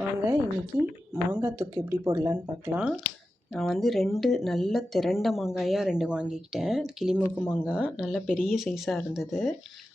வாங்க இன்றைக்கி மாங்காய் தொக்கு எப்படி போடலான்னு பார்க்கலாம். நான் வந்து ரெண்டு நல்ல திரண்ட மாங்காயாக ரெண்டு வாங்கிக்கிட்டேன். கிளிமூக்கு மாங்காய் நல்ல பெரிய சைஸாக இருந்தது.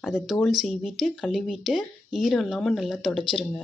அதை தோல் சீவிட்டு கழுவிட்டு ஈரம் இல்லாமல் நல்லா தொடச்சிருங்க.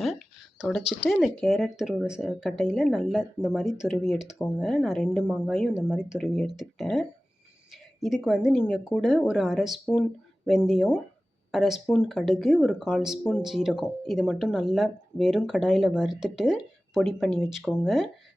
தொடச்சிட்டு இந்த கேரட் துருவ கட்டையில் நல்லா இந்த மாதிரி துருவி எடுத்துக்கோங்க. நான் ரெண்டு மாங்காயும் இந்த மாதிரி துருவி எடுத்துக்கிட்டேன். இதுக்கு வந்து நீங்கள் கூட ஒரு அரை ஸ்பூன் வெந்தயம் அரை ஸ்பூன் கடுகு ஒரு கால் ஸ்பூன் ஜீரகம். இது மட்டும் நல்லா வெறும் கடாயில் வறுத்துட்டு பொடி பண்ணி வச்சுக்கோங்க.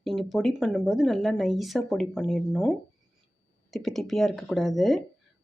நீங்கள் பொடி பண்ணும்போது நல்லா நைஸாக பொடி பண்ணிடணும். திப்பி திப்பியாக இருக்கக்கூடாது.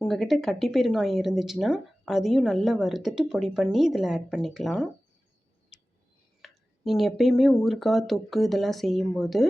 உங்கள்கிட்ட கட்டி பெருங்காயம் இருந்துச்சுன்னா அதையும் நல்லா வறுத்துட்டு பொடி பண்ணி இதில் ஆட் பண்ணிக்கலாம். நீங்கள் எப்பயுமே ஊறுகாய் தொக்கு இதெல்லாம் செய்யும்போது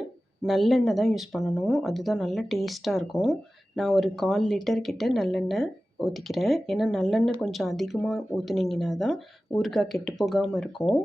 நல்லெண்ணெய் தான் யூஸ் பண்ணணும். அதுதான் நல்ல டேஸ்ட்டாக இருக்கும். நான் ஒரு கால் லிட்டர் கிட்ட நல்லெண்ணெய் ஊற்றிக்கிறேன் ஏன்னா நல்லெண்ணெய் கொஞ்சம் அதிகமாக ஊற்றுனீங்கன்னா தான் ஊறுகாய் கெட்டு போகாமல் இருக்கும்.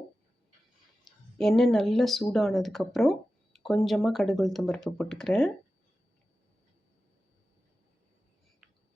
எண்ணெய் நல்லா சூடானதுக்கப்புறம் கொஞ்சமாக கடுகு உளுத்தம் பருப்பு போட்டுக்கிறேன்.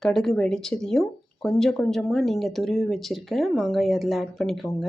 கடுகு வெடித்ததையும் கொஞ்சம் கொஞ்சமாக நீங்கள் துருவி வச்சுருக்க மாங்காய் அதில் ஆட் பண்ணிக்கோங்க.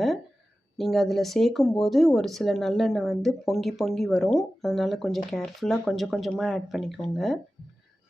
நீங்கள் அதில் சேர்க்கும்போது ஒரு சில நல்லெண்ணெய் வந்து பொங்கி பொங்கி வரும். அதனால் கொஞ்சம் கேர்ஃபுல்லாக கொஞ்சம் கொஞ்சமாக ஆட் பண்ணிக்கோங்க.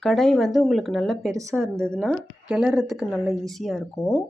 கடாய் வந்து உங்களுக்கு நல்லா பெருசாக இருந்ததுன்னா கிளறத்துக்கு நல்லா ஈஸியாக இருக்கும்.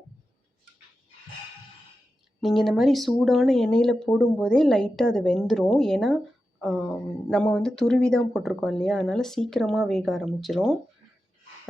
நீங்கள் இந்த மாதிரி சூடான எண்ணெயில் போடும்போதே லைட்டாக அது வெந்துடும் ஏன்னா நம்ம வந்து துருவி தான் போட்டிருக்கோம் இல்லையா? அதனால் சீக்கிரமாக வேக ஆரம்பிச்சிடும்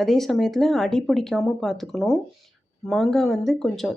அதே சமயத்தில் அடி பிடிக்காமல் பார்த்துக்கணும் மாங்காய் வந்து கொஞ்சம்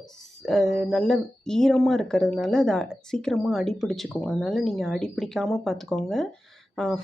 நல்ல ஈரமாக இருக்கிறதுனால அதை சீக்கிரமாக அடி பிடிச்சிக்கும். அதனால் நீங்கள் அடி பிடிக்காமல் பார்த்துக்கோங்க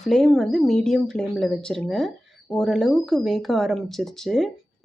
ஃப்ளேம் வந்து மீடியம் ஃப்ளேமில் வச்சுருங்க. ஓரளவுக்கு வேக ஆரம்பிச்சிருச்சு.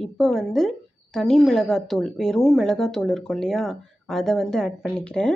இப்போ வந்து தனி மிளகாத்தூள் வெறும் மிளகாத்தூள் இருக்கும் இல்லையா? அதை வந்து ஆட் பண்ணிக்கிறேன்.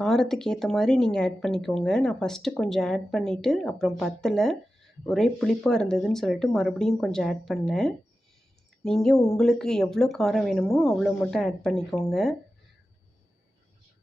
காரத்துக்கு ஏற்ற மாதிரி நீங்கள் ஆட் பண்ணிக்கோங்க. நான் ஃபஸ்ட்டு கொஞ்சம் ஆட் பண்ணிவிட்டு அப்புறம் பத்தில் ஒரே புளிப்பாக இருந்ததுன்னு சொல்லிட்டு மறுபடியும் கொஞ்சம் ஆட் பண்ணேன். நீங்கள் உங்களுக்கு எவ்வளோ காரம் வேணுமோ அவ்வளோ மட்டும் ஆட் பண்ணிக்கோங்க.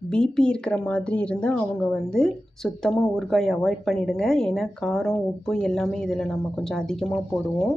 பிபி இருக்கிற மாதிரி இருந்தால் அவங்க வந்து சுத்தமாக ஊறுகாய் அவாய்ட் பண்ணிவிடுங்க ஏன்னா காரம் உப்பு எல்லாமே இதில் நம்ம கொஞ்சம் அதிகமாக போடுவோம்.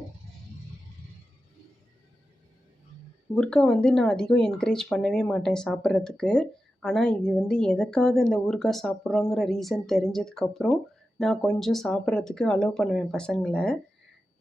ஊறுகாய் வந்து நான் அதிகம் என்கரேஜ் பண்ணவே மாட்டேன் சாப்பிட்றதுக்கு. ஆனால் இது வந்து எதுக்காக இந்த ஊறுகாய் சாப்பிட்றோங்கிற ரீசன் தெரிஞ்சதுக்கப்புறம் நான் கொஞ்சம் சாப்பிட்றதுக்கு அலோவ் பண்ணுவேன் பசங்களை.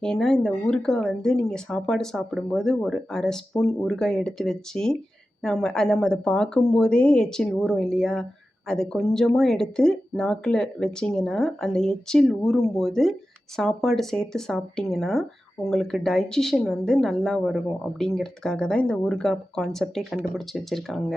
ஏன்னா இந்த ஊறுகாய் வந்து நீங்கள் சாப்பாடு சாப்பிடும்போது ஒரு அரை ஸ்பூன் ஊறுகாய் எடுத்து வச்சு நம்ம நம்ம அதை பார்க்கும்போதே எச்சில் ஊறும் இல்லையா? அதை கொஞ்சமாக எடுத்து நாக்கில் வச்சிங்கன்னா அந்த எச்சில் ஊறும்போது சாப்பாடு சேர்த்து சாப்பிட்டிங்கன்னா உங்களுக்கு டைஜஷன் வந்து நல்லா வரும் அப்படிங்கிறதுக்காக தான் இந்த ஊறுகாய் கான்செப்டே கண்டுபிடிச்சி வச்சுருக்காங்க.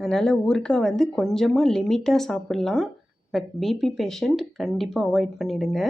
அதனால் ஊறுகாய் வந்து கொஞ்சமாக லிமிட்டாக சாப்பிட்லாம். பட் பிபி பேஷண்ட் கண்டிப்பாக அவாய்ட் பண்ணிவிடுங்க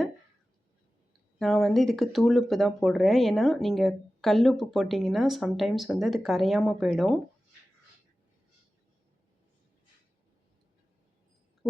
நான் வந்து இதுக்கு தூளுப்பு தான் போடுறேன். ஏன்னா நீங்கள் கல் உப்பு போட்டிங்கன்னா சம்டைம்ஸ் வந்து அது கரையாமல் போயிடும்.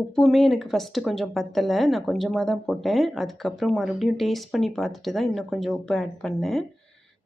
உப்புமே எனக்கு ஃபஸ்ட்டு கொஞ்சம் பத்தலை. நான் கொஞ்சமாக தான் போட்டேன். அதுக்கப்புறம் மறுபடியும் டேஸ்ட் பண்ணி பார்த்துட்டு தான் இன்னும் கொஞ்சம் உப்பு ஆட் பண்ணேன்.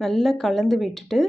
நல்லா கலந்து விட்டுட்டு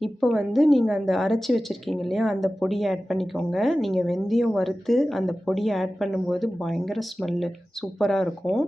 இப்போ வந்து நீங்கள் அந்த அரைச்சி வச்சுருக்கீங்க இல்லையா அந்த பொடியை ஆட் பண்ணிக்கோங்க. நீங்கள் வெந்தயம் வறுத்து அந்த பொடியை ஆட் பண்ணும்போது பயங்கர ஸ்மெல்லு சூப்பராக இருக்கும்.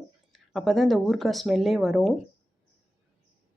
அப்போ தான் இந்த ஊறுகாய் ஸ்மெல்லே வரும்.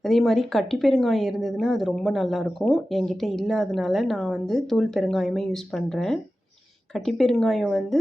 அதே மாதிரி கட்டி பெருங்காயம் இருந்ததுன்னா அது ரொம்ப நல்லாயிருக்கும். என்கிட்ட இல்லாதனால நான் வந்து தூள் பெருங்காயமே யூஸ் பண்ணுறேன் கட்டி பெருங்காயம் வந்து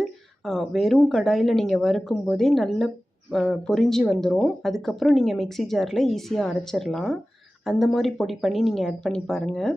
வெறும் கடாயில் நீங்கள் வறுக்கும் போதே நல்ல பொரிஞ்சு வந்துடும் அதுக்கப்புறம் நீங்கள் மிக்சி ஜாரில் ஈஸியாக அரைச்சிடலாம் அந்த மாதிரி பொடி பண்ணி நீங்கள் ஆட் பண்ணி பாருங்கள்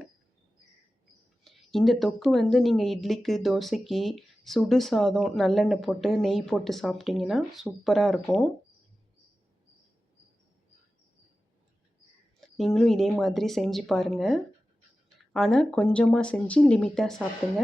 இந்த தொக்கு வந்து நீங்கள் இட்லிக்கு தோசைக்கு சுடு சாதம் நல்லெண்ணெய் போட்டு நெய் போட்டு சாப்பிட்டிங்கன்னா சூப்பராக இருக்கும். நீங்களும் இதே மாதிரி செஞ்சு பாருங்கள் ஆனால் கொஞ்சமாக செஞ்சு லிமிட்டாக சாப்பிடுங்க.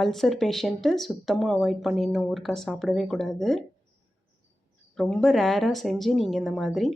அல்சர் பேஷண்ட்டு சுத்தமாக அவாய்ட் பண்ணிடணும். ஊருக்கா சாப்பிடவே கூடாது. ரொம்ப ரேராக செஞ்சு நீங்கள் இந்த மாதிரி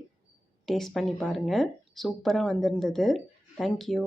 டேஸ்ட் பண்ணி பாருங்கள் சூப்பராக வந்திருந்தது. தேங்க்யூ